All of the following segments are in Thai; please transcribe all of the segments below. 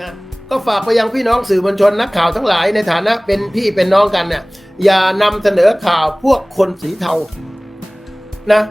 นะก็ฝากไปยังพี่น้องสื่อมวลชนนักข่าวทั้งหลายในฐานะเป็นพี่เป็นน้องกันเนี่ยอย่านำเสนอข่าวพวกคนสีเทานะ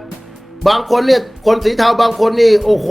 บางคนเนี่ยคนสีเทาบางคนนี่โอ้โห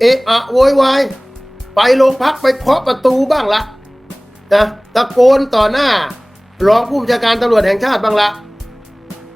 เอะอะโวยวายไปโรงพักไปเคาะประตูบ้างละนะตะโกนต่อหน้ารองผู้บัญชาการตำรวจแห่งชาติบ้างละ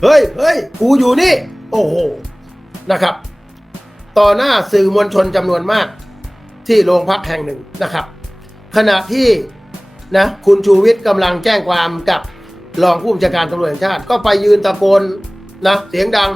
เฮ้ยเฮ้ยกูอยู่นี่ โอ้โหนะครับ ต่อหน้าสื่อมวลชนจำนวนมาก ที่โรงพักแห่งหนึ่งนะครับ ขณะที่นะคุณชูวิทย์กำลังแจ้งความกับรองผู้บัญชาการตำรวจแห่งชาติ ก็ไปยืนตะโกนนะเสียงดัง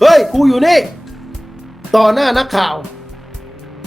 เฮ้ยกูอยู่นี่ ต่อหน้านักข่าว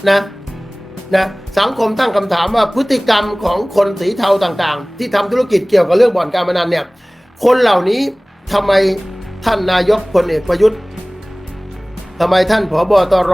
นะนะสังคมตั้งคำถามว่าพฤติกรรมของคนสีเทาต่างๆ ที่ทำธุรกิจเกี่ยวกับเรื่องบ่อนการพนันเนี่ยคนเหล่านี้ทำไมท่านนายกพลเอกประยุทธ์ ทำไมท่านผบตร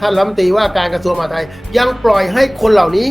ท่านรัฐมนตรีว่าการกระทรวงมหาดไทย ยังปล่อยให้คนเหล่านี้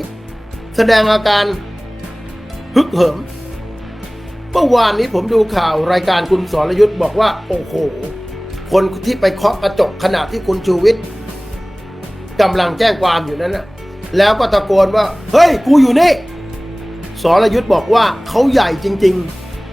แสดงอาการฮึกเหิมเมื่อวานนี้ผมดูข่าวรายการคุณสรยุทธ์บอกว่า โอ้โห คนที่ไปเคาะกระจกขณะที่คุณชูวิทย์กำลังแจ้งความอยู่นั้นนะแล้วก็ตะโกนว่า เฮ้ย กูอยู่นี่สรยุทธ์บอกว่าเขาใหญ่จริง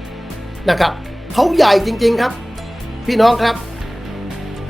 ๆนะครับเขาใหญ่จริง ๆ ครับ พี่น้องครับ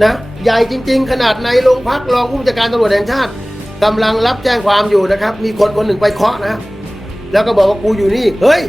นะใหญ่จริง ๆ ขนาดในโรงพักรองผู้บัญชาการตำรวจแห่งชาติกำลังรับแจ้งความอยู่นะครับ มีคนคนหนึ่งไปเคาะนะแล้วก็บอกว่ากูอยู่นี่เฮ้ย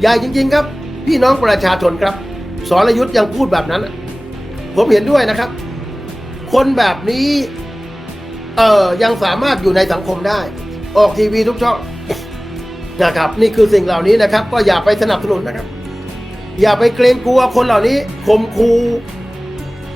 ใหญ่จริง ๆ ครับ พี่น้องประชาชนครับสรยุทธ์ยังพูดแบบนั้น ผมเห็นด้วยนะครับ คนแบบนี้เอ่อยังสามารถอยู่ในสังคมได้ ออกทีวีทุกช่องนะครับ นี่คือสิ่งเหล่านี้นะครับ ก็อย่าไปสนับสนุนนะครับ อย่าไปเกรงกลัวคนเหล่านี้ข่มคู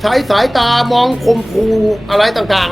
ใช้สายตามองข่มคูอะไรต่าง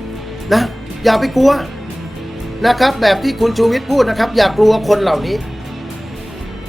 ๆนะอย่าไปกลัวนะครับ แบบที่คุณชูวิทย์พูดนะครับ อย่ากลัวคนเหล่านี้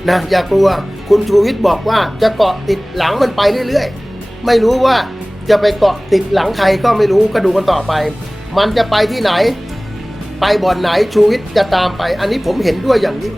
นะอย่ากลัวคุณชูวิทย์บอกว่าจะเกาะติดหลังมันไปเรื่อยๆ ไม่รู้ว่าจะไปเกาะติดหลังใครก็ไม่รู้ก็ดูกันต่อไป มันจะไปที่ไหน ไปบ่อนไหนชูวิทย์จะตามไป อันนี้ผมเห็นด้วยอย่างยิ่ง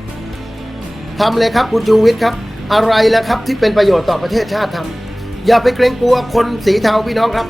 ทำเลยครับคุณชูวิทย์ครับ อะไรแล้วครับที่เป็นประโยชน์ต่อประเทศชาติทำ อย่าไปเกรงกลัวคนสีเทาพี่น้องครับ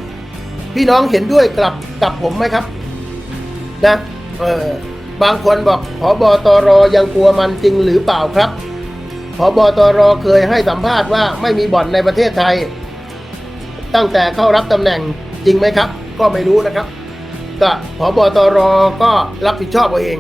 พี่น้องเห็นด้วยกลับกับผมไหมครับ นะเออบางคนบอกผบตรยังกลัวมันจริงหรือเปล่าครับผบตรเคยให้สัมภาษณ์ว่าไม่มีบ่อนในประเทศไทย ตั้งแต่เข้ารับตำแหน่งจริงไหมครับ ก็ไม่รู้นะครับ ก็ผบตรก็รับผิดชอบเอาเอง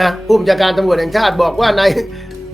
นะผู้บัญชาการตำรวจแห่งชาติบอกว่าใน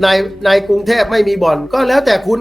ในในกรุงเทพไม่มีบ่อน ก็แล้วแต่คุณ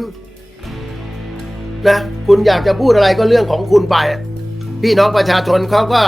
นะคุณอยากจะพูดอะไรก็เรื่องของคุณไป พี่น้องประชาชนเขาก็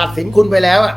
ตัดสินคุณไปแล้วอะ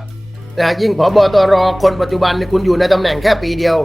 นะยิ่งผบตรคนปัจจุบันเนี่ยคุณอยู่ในตำแหน่งแค่ปีเดียว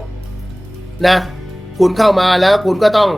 นะคุณเข้ามาแล้วคุณก็ต้อง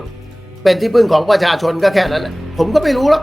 เป็นที่พึ่งของประชาชนก็แค่นั้นผมก็ไม่รู้หรอก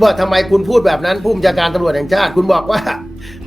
ว่าทำไมคุณพูดแบบนั้นผู้บัญชาการตำรวจแห่งชาติ คุณบอกว่า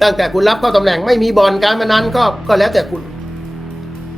ตั้งแต่คุณรับเข้าตำแหน่งไม่มีบอนการพนันก็ก็แล้วแต่คุณ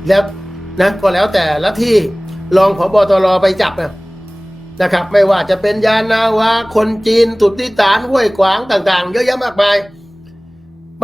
แล้วนะก็แล้วแต่ละที่รองผบตรไปจับนะ นะครับ ไม่ว่าจะเป็นยานาวาคนจีนสุดที่ฐานห้วยขวางต่างๆ เยอะแยะมากมาย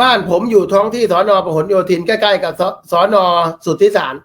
บ้านผมอยู่ท้องที่สอนอประหลโยธินใกล้ๆกับสอนอสุทธิสาร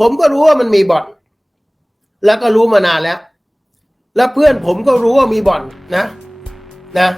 ผมก็รู้ว่ามันมีบ่อน แล้วก็รู้มานานแล้ว แล้วเพื่อนผมก็รู้ว่ามีบ่อนนะ นะ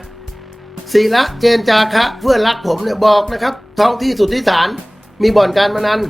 ศิระเจนจาคะเพื่อนรักผมเนี่ยบอกนะครับ ท้องที่สุทธิสารมีบ่อนการพนัน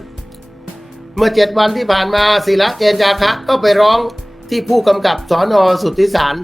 เมื่อเจ็ดวันที่ผ่านมาศิระเจนจาคะก็ไปร้อง ที่ผู้กำกับสอนอสุทธิสาร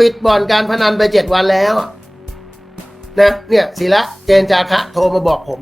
ปิดบ่อนการพนันไปเจ็ดวันแล้วนะเนี่ยศิระเจนจาคะโทรมาบอกผม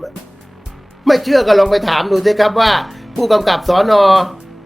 ไม่เชื่อก็ลองไปถามดูสิครับว่า ผู้กำกับสอนอ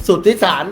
สุทธิสาร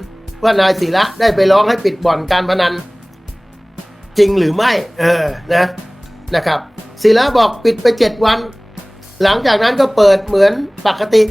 ว่านายศิระได้ไปร้องให้ปิดบ่อนการพนัน จริงหรือไม่ เออนะนะครับศิระบอกปิดไปเจ็ดวัน หลังจากนั้นก็เปิดเหมือนปกติ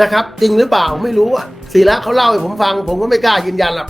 นะครับ จริงหรือเปล่าไม่รู้อะศิระเขาเล่าให้ผมฟัง ผมก็ไม่กล้ายืนยันหรอก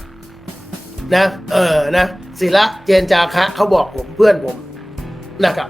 นะเออนะศิระเจนจาคะเขาบอกผมเพื่อนผมนะครับ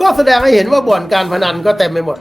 ก็แสดงให้เห็นว่าบ่อนการพนันก็เต็มไปหมด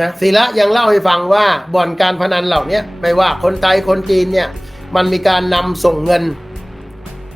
นะศิระยังเล่าให้ฟังว่าบ่อนการพนันเหล่านี้ไม่ว่าคนไทยคนจีนเนี่ย มันมีการนำส่งเงิน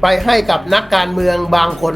ไปให้กับนักการเมืองบางคน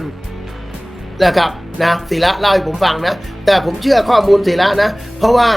นะครับนะศิระเล่าให้ผมฟังนะ แต่ผมเชื่อข้อมูลศิระนะ เพราะว่า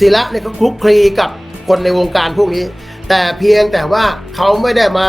ศิระเนี่ยเขาคลุกคลีกับคนในวงการพวกนี้ แต่เพียงแต่ว่าเขาไม่ได้มา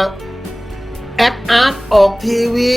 แอคอาร์ตออกทีวี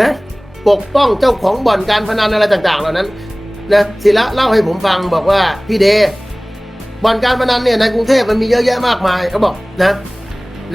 นะปกป้องเจ้าของบ่อนการพนันอะไรต่าง ๆ เหล่านั้นนะศิระเล่าให้ผมฟังบอกว่าพี่เดบ่อนการพนันเนี่ยในกรุงเทพมันมีเยอะแยะมากมายเขาบอกนะ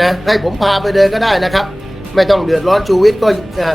นะให้ผมพาไปเดินก็ได้นะครับ ไม่ต้องเดือดร้อนชูวิทย์ก็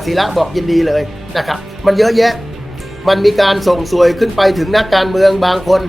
ศิระบอกยินดีเลยนะครับ มันเยอะแยะมันมีการส่งสวยขึ้นไปถึงนักการเมืองบางคน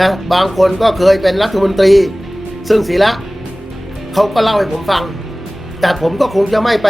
นะบางคนก็เคยเป็นรัฐมนตรี ซึ่งศิระเขาก็เล่าให้ผมฟัง แต่ผมก็คงจะไม่ไป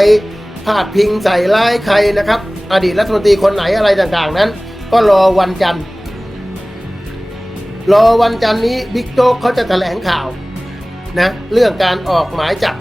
พาดพิงใส่ร้ายใครนะครับ อดีตรัฐมนตรีคนไหนอะไรต่างๆนั้น ก็รอวันจันทร์รอวันจันทร์นี้บิ๊กโจ๊กเขาจะแถลงข่าวนะเรื่องการออกหมายจับ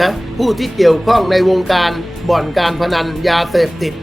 นะผู้ที่เกี่ยวข้องในวงการบ่อนการพนันยาเสพติด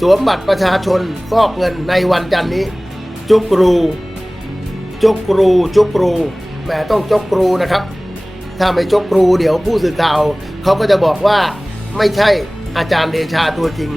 สวมบัตรประชาชนฟอกเงินในวันจันทร์นี้ จุกรู จุกรู จุกรู หมต้องจกกรูนะครับ ถ้าไม่จกกรูเดี๋ยวผู้สื่อข่าวเขาก็จะบอกว่าไม่ใช่อาจารย์เดชาตัวจริง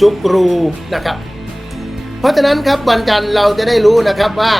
จุกรูนะครับ เพราะฉะนั้นครับวันจันทร์เราจะได้รู้นะครับว่า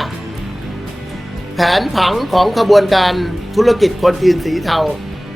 แผนผังของขบวนการธุรกิจคนจีนสีเทา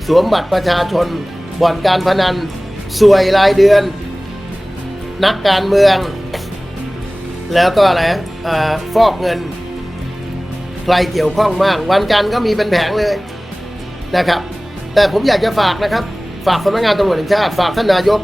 สวมบัตรประชาชน บ่อนการพนันสวยรายเดือน นักการเมือง แล้วก็อะไรอาฟอกเงิน ใครเกี่ยวข้องมาก วันจันทร์ก็มีเป็นแผงเลยนะครับ แต่ผมอยากจะฝากนะครับ ฝากสำนักงานตำรวจแห่งชาติ ฝากท่านนายก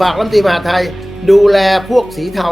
ฝากรัฐมนตรีมหาไทย ดูแลพวกสีเทา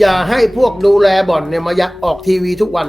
อย่าให้พวกดูแลบ่อนเนี่ยมายักออกทีวีทุกวัน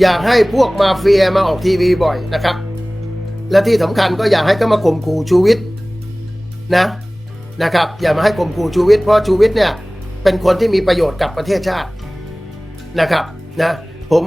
อย่าให้พวกมาเฟียมาออกทีวีบ่อยนะครับ และที่สำคัญก็อย่าให้เขามาข่มขู่ชูวิทย์นะนะครับ อย่ามาให้ข่มขู่ชูวิทย์เพราะชูวิทย์เนี่ยเป็นคนที่มีประโยชน์กับประเทศชาตินะครับ นะผม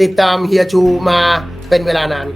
ติดตามเฮียชูมาเป็นเวลานาน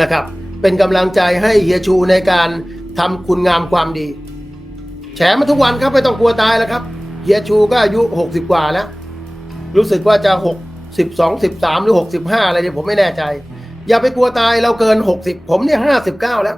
นะครับ เป็นกำลังใจให้เฮียชูในการทำคุณงามความดี แฉมาทุกวันครับไม่ต้องกลัวตายแล้วครับเฮียชูก็อายุ 60 กว่าแล้ว รู้สึกว่าจะ62 13 หรือ 65 อะไรเนี่ยผมไม่แน่ใจ อย่าไปกลัวตายเราเกิน 60 ผมเนี่ย 59 แล้ว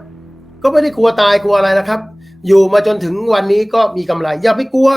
ก็ไม่ได้กลัวตายกลัวอะไรนะครับ อยู่มาจนถึงวันนี้ก็มีกำไร อย่าไปกลัว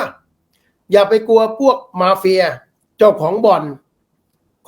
อย่าไปกลัวพวกมาเฟีย เจ้าของบ่อน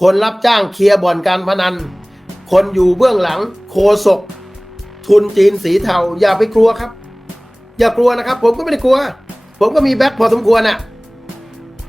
คนรับจ้างเคลียร์บ่อนการพนัน คนอยู่เบื้องหลังโคศก ทุนจีนสีเทา อย่าไปกลัวครับ อย่ากลัวนะครับ ผมก็ไม่ได้กลัว ผมก็มีแบ็คพอสมควรน่ะ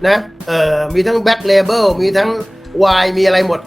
นะเออมีทั้งแบ็คเลเบลมีทั้งวายมีอะไรหมด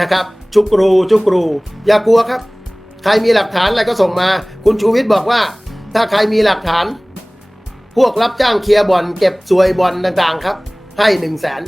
นะครับ ชุกรูชุกรู อย่ากลัวครับ ใครมีหลักฐานอะไรก็ส่งมา คุณชูวิทย์บอกว่า ถ้าใครมีหลักฐาน พวกรับจ้างเคลียร์บ่อนเก็บสวยบ่อนต่างๆครับ ให้หนึ่งแสน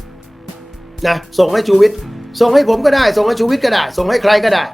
นะส่งให้ชูวิทย์ส่งให้ผมก็ได้ ส่งให้ชูวิทย์ก็ได้ ส่งให้ใครก็ได้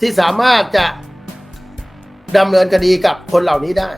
ที่สามารถจะดำเนินคดีกับคนเหล่านี้ได้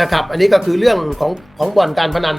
นะครับ อันนี้ก็คือเรื่องของของบ่อนการพนัน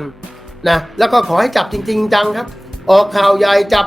นะแล้วก็ขอให้จับจริง ๆ จังครับ ออกข่าวใหญ่จับ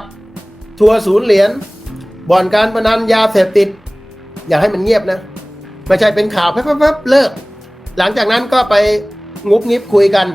ทัวร์ศูนย์เหรียญบ่อนการพนันยาเสพติด อย่าให้มันเงียบนะไม่ใช่เป็นข่าวแป๊บๆเลิก หลังจากนั้นก็ไปงุบงิบคุยกัน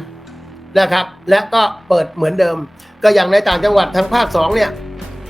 นะครับ และก็เปิดเหมือนเดิม ก็อย่างในต่างจังหวัดทางภาคสองเนี่ย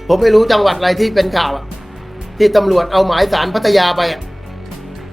ผมไม่รู้จังหวัดอะไรที่เป็นข่าวที่ตำรวจเอาหมายสารพัทยาไปอะ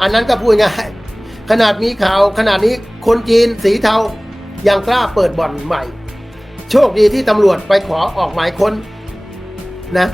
อันนั้นก็พูดง่ายขนาดมีข่าวขนาดนี้คนจีนสีเทายังกล้าเปิดบ่อนใหม่ โชคดีที่ตำรวจไปขอออกหมายค้นนะ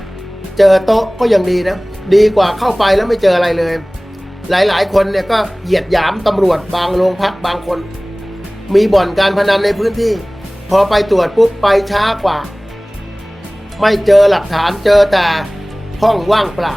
เจอโต๊ะก็ยังดีนะ ดีกว่าเข้าไปแล้วไม่เจออะไรเลย หลายๆ คนเนี่ยก็เหยียดหยามตำรวจบางโรงพักบางคน มีบ่อนการพนันในพื้นที่ พอไปตรวจปุ๊บไปช้ากว่า ไม่เจอหลักฐานเจอแต่ห้องว่างเปล่า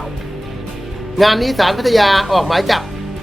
งานนี้สารพัทยาออกหมายจับ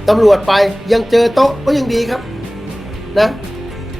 ตำรวจไปยังเจอโต๊ะก็ยังดีครับนะ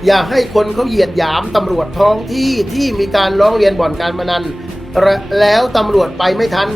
อย่าให้คนเขาเหยียดหยามตำรวจท้องที่ที่มีการร้องเรียนบ่อนการพนันและแล้วตำรวจไปไม่ทัน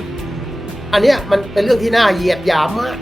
อันเนี้ยมันเป็นเรื่องที่น่าเหยียดหยามมาก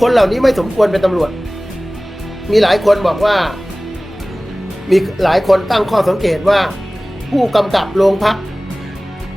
คนเหล่านี้ไม่สมควรเป็นตำรวจ มีหลายคนบอกว่า มีหลายคนตั้งข้อสังเกตว่า ผู้กำกับโรงพัก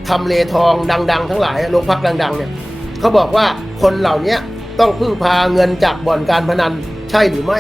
ทำเลทองดัง ๆ ทั้งหลายโรงพักดัง ๆ เนี่ยเขาบอกว่าคนเหล่านี้ต้องพึ่งพาเงินจากบ่อนการพนันใช่หรือไม่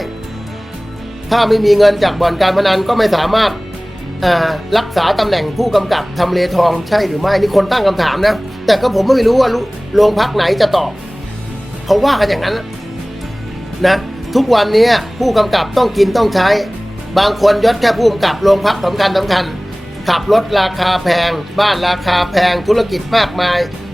ถ้าไม่มีเงินจากบ่อนการพนันก็ไม่สามารถรักษาตำแหน่งผู้กำกับทำเลทองใช่หรือไม่นี่คนตั้งคำถามนะ แต่ก็ผมไม่รู้ว่าโรงพักไหนจะตอบเขาว่ากันอย่างนั้นนะ ทุกวันนี้ผู้กำกับต้องกินต้องใช้ บางคนยศแค่ผู้กำกับโรงพักสำคัญสำคัญ ขับรถราคาแพง บ้านราคาแพงธุรกิจมากมาย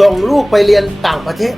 ส่งลูกไปเรียนต่างประเทศ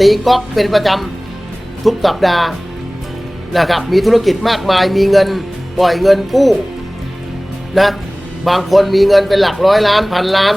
ตีกอล์ฟเป็นประจำทุกสัปดาห์นะครับ มีธุรกิจมากมาย มีเงินปล่อยเงินกู้นะบางคนมีเงินเป็นหลักร้อยล้านพันล้าน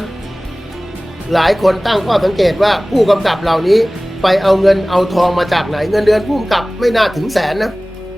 หลายคนตั้งข้อสังเกตว่าผู้กำกับเหล่านี้ไปเอาเงินเอาทองมาจากไหน เงินเดือนผู้กำกับไม่น่าถึงแสนนะ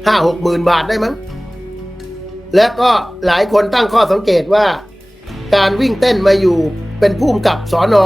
ห้าหกหมื่นบาทได้มั้ง และก็หลายคนตั้งข้อสังเกตว่า การวิ่งเต้นมาอยู่เป็นผู้กำกับสอนอ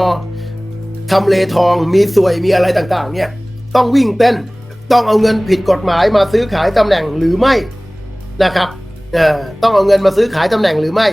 ทำเลทองมีสวยมีอะไรต่างๆ เนี่ย ต้องวิ่งเต้นต้องเอาเงินผิดกฎหมายมาซื้อขายตำแหน่งหรือไม่นะครับต้องเอาเงินมาซื้อขายตำแหน่งหรือไม่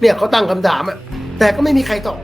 เนี่ยเขาตั้งคำถามอะแต่ก็ไม่มีใครตอบ